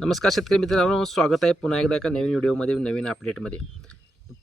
नमस्कार शेतकरी मित्रांनो स्वागत आहे पुन्हा एकदा एका नवीन व्हिडिओमध्ये नवीन अपडेटमध्ये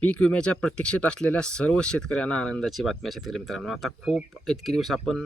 पीक विम्याच्या प्रतीक्षेत असलेल्या सर्व शेतकऱ्यांना आनंदाची बातमी आहे शेतकरी मित्रांनो. आता खूप इतके दिवस आपण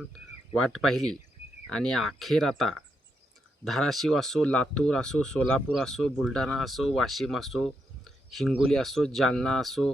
वाट पाहिली आणि अखेर आता धाराशिव असो लातूर असो सोलापूर असो बुलढाणा असो वाशिम असो हिंगोली असो जालना असो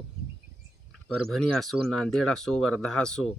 परभणी असो नांदेड असो वर्धा असो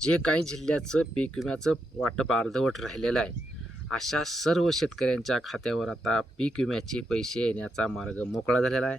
जे काही जिल्ह्याचं पीक विम्याचं वाटप अर्धवट राहिलेलं आहे अशा सर्व शेतकऱ्यांच्या खात्यावर आता पीक विम्याचे पैसे येण्याचा मार्ग मोकळा झालेला आहे.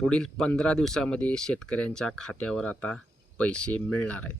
पुढील पंधरा दिवसामध्ये शेतकऱ्यांच्या खात्यावर आता पैसे मिळणार आहेत.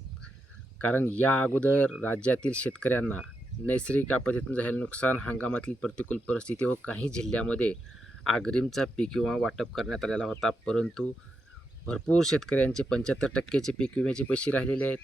कारण या अगोदर राज्यातील शेतकऱ्यांना नैसर्गिक आपत्तीतून झालेलं नुकसान हंगामातील प्रतिकूल परिस्थिती व काही जिल्ह्यामध्ये अग्रिमचा पीक विमा वाटप करण्यात आलेला होता. परंतु भरपूर शेतकऱ्यांचे पंच्याहत्तर टक्क्याचे पीक विम्याचे पैसे राहिलेले आहेत.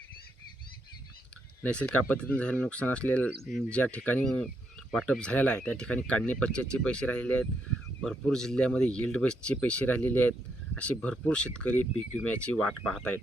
नैसर्गिक आपत्तीतून झालेलं नुकसान असलेल्या ज्या ठिकाणी वाटप झालेलं आहे. त्या ठिकाणी काढणी पश्चातचे पैसे राहिलेले आहेत. भरपूर जिल्ह्यामध्ये यील्ड बेसचे पैसे राहिलेले आहेत. असे भरपूर शेतकरी पीक विम्याची वाट पाहत आहेत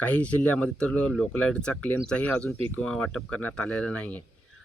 काही जिल्ह्यामध्ये तर लोकलाईटचा क्लेमचाही अजून पीक विमा वाटप करण्यात आलेला नाही आहे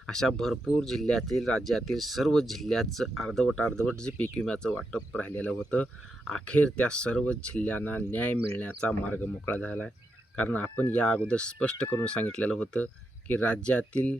अशा भरपूर जिल्ह्यातील राज्यातील सर्व जिल्ह्याचं अर्धवट अर्धवट जे पीक विम्याचं वाटप राहिलेलं होतं अखेर त्या सर्व जिल्ह्यांना न्याय मिळण्याचा मार्ग मोकळा झाला आहे कारण आपण या अगोदर स्पष्ट करून सांगितलेलं होतं की राज्यातील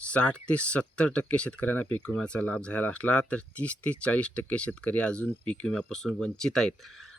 साठ ते सत्तर टक्के शेतकऱ्यांना पीक विम्याचा लाभ झाला असला तर तीस ते चाळीस टक्के शेतकरी अजून पीक विम्यापासून वंचित आहेत.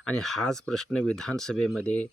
आणि हाच प्रश्न विधानसभेमध्ये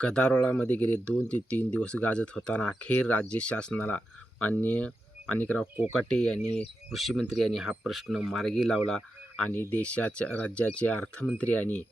गदारोळामध्ये गेले दोन ते तीन दिवस गाजत होताना अखेर राज्य शासनाला मान्य माणिकराव कोकाटे यांनी कृषीमंत्री यांनी हा प्रश्न मार्गी लावला आणि देशाच्या राज्याचे अर्थमंत्री यांनी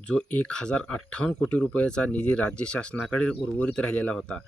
जो एक हजार अठ्ठावन्न कोटी रुपयाचा निधी राज्य शासनाकडे उर्वरित राहिलेला होता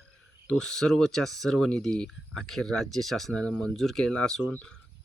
तो सर्वच्या सर्व निधी अखेर राज्य शासनानं मंजूर केलेला असून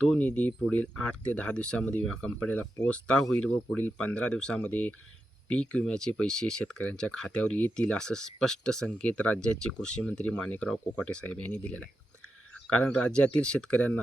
तो निधी पुढील आठ ते दहा दिवसामध्ये विमा कंपनीला पोचता होईल व पुढील पंधरा दिवसामध्ये पीक विम्याचे पैसे शेतकऱ्यांच्या खात्यावर येतील असं स्पष्ट संकेत राज्याचे कृषीमंत्री माणिकराव कोकाटे साहेब यांनी दिलेला आहे. कारण राज्यातील शेतकऱ्यांना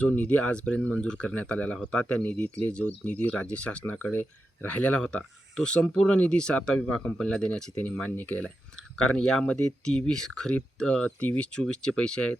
जो निधी आजपर्यंत मंजूर करण्यात आलेला होता त्या निधीतले जो निधी राज्य शासनाकडे राहिलेला होता तो संपूर्ण निधी आता विमा कंपनीला देण्याचे त्यांनी मान्य केलेला आहे. कारण यामध्ये तेवीस खरीप तेवीस चोवीसचे पैसे आहेत.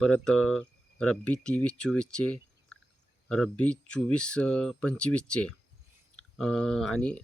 परत रब्बी तेवीस चोवीसचे रब्बी चोवीस पंचवीसचे आणि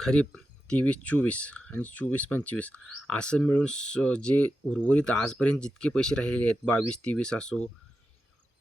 खरीप तेवीस चोवीस आणि चोवीस पंचवीस. असं मिळून स जे उर्वरित आजपर्यंत जितके पैसे राहिलेले आहेत बावीस तेवीस असो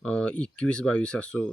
एकवीस बावीस असो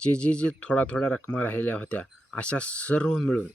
जे जे जे थोडा थोड्या रकमा राहिल्या होत्या अशा सर्व मिळून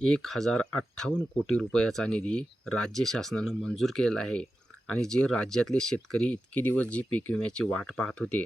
एक हजार अठ्ठावन्न कोटी रुपयाचा निधी राज्य शासनानं मंजूर केलेला आहे. आणि जे राज्यातले शेतकरी इतके दिवस जी पीक विम्याची वाट पाहत होते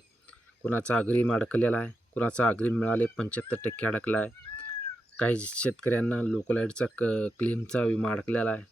कुणाचा अग्रिम अडकलेला आहे कुणाचा अग्रिम मिळाले पंच्याहत्तर टक्के अडकला आहे काही शेतकऱ्यांना लोकलाईटचा क क्लेमचा विमा अडकलेला आहे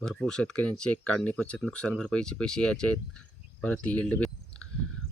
भरपूर शेतकऱ्यांचे काढणी पश्चात नुकसान भरपाईचे पैसे यायचे आहेत परत येल्ड बे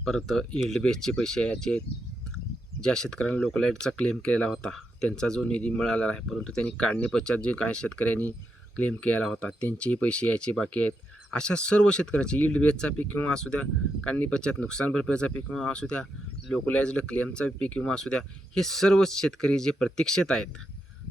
परत ईल्ड बेसचे पैसे यायचे आहेत ज्या शेतकऱ्यांना लोकलाईटचा क्लेम केलेला होता त्यांचा जो निधी मिळालेला आहे परंतु त्यांनी काढणीपश्चात जे काही शेतकऱ्यांनी क्लेम केला होता त्यांचेही पैसे यायचे बाकी आहेत. अशा सर्व शेतकऱ्यांचे ईल्ड बेसचा पीक किंवा असू द्या काढणीपश्चात नुकसान भरपाईचा पीक किंवा असू द्या लोकलाईजला क्लेमचा पीक किंवा असू द्या हे सर्व शेतकरी जे प्रतीक्षेत आहेत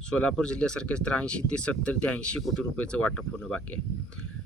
सोलापूर जिल्ह्यासारखेच तर ऐंशी ते सत्तर ते ऐंशी कोटी रुपयाचं वाटप होणं बाकी आहे.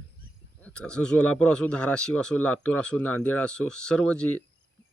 तसं सोलापूर असो धाराशिव असो लातूर असो नांदेड असो सर्व जे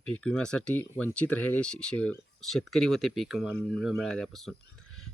पीक विम्यासाठी वंचित राहिलेले शे शे शेतकरी होते पीक विमा मिळाल्यापासून.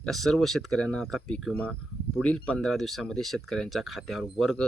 त्या सर्व शेतकऱ्यांना आता पीक विमा पुढील पंधरा दिवसामध्ये शेतकऱ्यांच्या खात्यावर वर्ग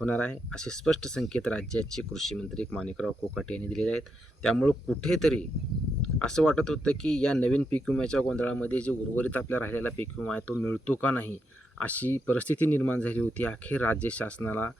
होणार आहे असे स्पष्ट संकेत राज्याचे कृषी मंत्री माणिकराव कोकाटे यांनी दिलेले आहेत. त्यामुळं कुठेतरी असं वाटत होतं की या नवीन पीक विम्याच्या गोंधळामध्ये जे उर्वरित आपल्या राहिलेला पीक विमा आहे तो मिळतो का नाही अशी परिस्थिती निर्माण झाली होती. अखेर राज्य शासनाला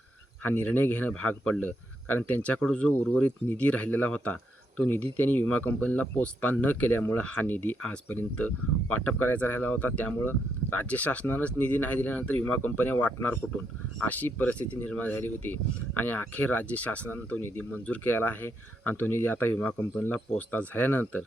हा निर्णय घेणं भाग पडलं. कारण त्यांच्याकडं जो उर्वरित निधी राहिलेला होता तो निधी त्यांनी विमा कंपनीला पोचता न केल्यामुळं हा निधी आजपर्यंत वाटप करायचा राहिला होता. त्यामुळं राज्य शासनानंच निधी नाही दिल्यानंतर विमा कंपन्या वाटणार कुठून? अशी परिस्थिती निर्माण झाली होती. आणि अखेर राज्य शासनानं तो निधी मंजूर केला आहे. आणि तो निधी आता विमा कंपनीला पोचता झाल्यानंतर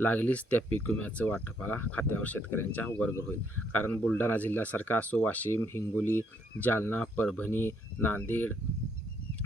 लागलीच त्या पीक विम्याचं वाटपाला खात्यावर शेतकऱ्यांच्या वर्ग होईल. कारण बुलढाणा जिल्ह्यासारखा असो वाशिम हिंगोली जालना परभणी नांदेड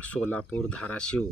सोलापूर धाराशिव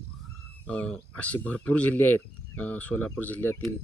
असे भरपूर जिल्हे आहेत. सोलापूर जिल्ह्यातील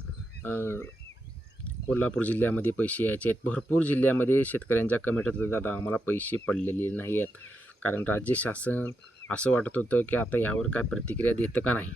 कोल्हापूर जिल्ह्यामध्ये पैसे यायचे आहेत. भरपूर जिल्ह्यामध्ये शेतकऱ्यांच्या कमेंट होतं दादा आम्हाला पैसे पडलेले नाही आहेत कारण राज्य शासन असं वाटत होतं की आता यावर काय प्रतिक्रिया देतं का नाही?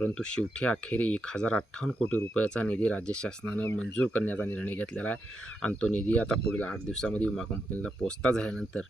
परंतु शेवटी अखेरी एक हजार अठ्ठावन्न कोटी रुपयाचा निधी राज्य शासनानं मंजूर करण्याचा निर्णय घेतलेला आहे आणि तो निधी आता पुढील आठ दिवसामध्ये विमा कंपनीला पोचता झाल्यानंतर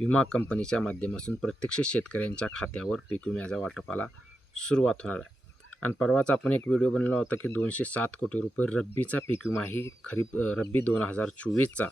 विमा कंपनीच्या माध्यमातून प्रत्यक्ष शेतकऱ्यांच्या खात्यावर पीक विम्याच्या वाटपाला सुरुवात होणार आहे. आणि परवाच आपण एक व्हिडिओ बनवला होता की दोनशे सात कोटी रुपये रब्बीचा पीक विमा ही खरीप रब्बी दोन हजार चोवीसचा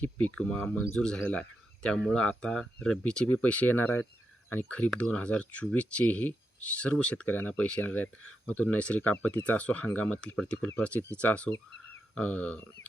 ही पीक विमा मंजूर झालेला आहे. त्यामुळं आता रब्बीचे बी पैसे येणार आहेत आणि खरीप दोन हजार चोवीसचेही सर्व शेतकऱ्यांना पैसे येणार आहेत. मग तो नैसर्गिक आपत्तीचा असो हंगामातील प्रतिकूल परिस्थितीचा असो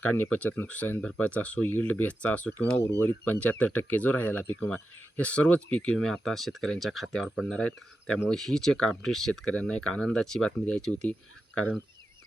काढणीपश्चात नुकसान भरपाईचा असो यील्ड बेसचा असो किंवा उर्वरित पंच्याहत्तर टक्के जो राहिलेला पीक विमा हे सर्वच पीक विमे आता शेतकऱ्यांच्या खात्यावर पडणार आहेत. त्यामुळे हीच एक अपडेट शेतकऱ्यांना एक आनंदाची बातमी द्यायची होती. कारण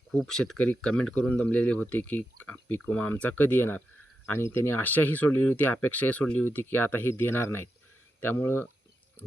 खूप शेतकरी कमेंट करून दमलेले होते की पीक विमा आमचा कधी येणार? आणि त्यांनी आशाही सोडलेली होती अपेक्षाही सोडली होती की आता हे देणार नाहीत. त्यामुळं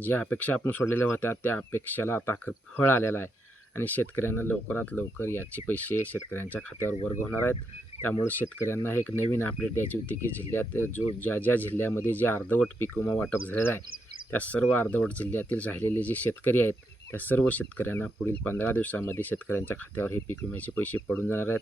ज्या अपेक्षा आपण सोडलेल्या होत्या त्या अपेक्षाला आता ख- फळ आलेलं आहे. आणि शेतकऱ्यांना लवकरात लवकर याचे पैसे शेतकऱ्यांच्या खात्यावर वर्ग होणार आहेत. त्यामुळे शेतकऱ्यांना एक नवीन अपडेट द्यायची होती की जिल्ह्यात जो ज्या ज्या जिल्ह्यामध्ये जे अर्धवट पीक विमा वाटप झालेलं आहे त्या सर्व अर्धवट जिल्ह्यातील राहिलेले जे शेतकरी आहेत त्या सर्व शेतकऱ्यांना पुढील पंधरा दिवसामध्ये शेतकऱ्यांच्या खात्यावर हे पीक विम्याचे पैसे पडून जाणार आहेत.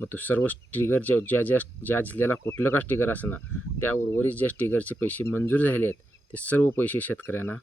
मग तो सर्व स्टिगर ज्या ज्या ज्या ज्या जिल्ह्याला कुठलं का स्टिगर ना त्या उर्वरित ज्या स्टिगरचे पैसे मंजूर झाले आहेत ते सर्व पैसे शेतकऱ्यांना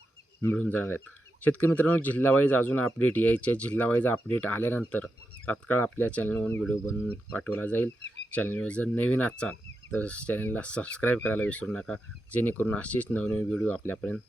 मिळून जाणार आहेत. शेतकरी मित्रांनो जिल्हावाईज अजून अपडेट यायचे जिल्हावाईज अपडेट आल्यानंतर तात्काळ आपल्या चॅनलवरून व्हिडिओ बनवून पाठवला जाईल. चॅनलवर जर नवीन असाल तर चॅनलला सबस्क्राईब करायला विसरू नका. जेणेकरून अशीच नवनवीन व्हिडिओ आपल्यापर्यंत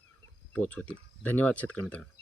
पोचवतील धन्यवाद शेतकरी मित्रांनो.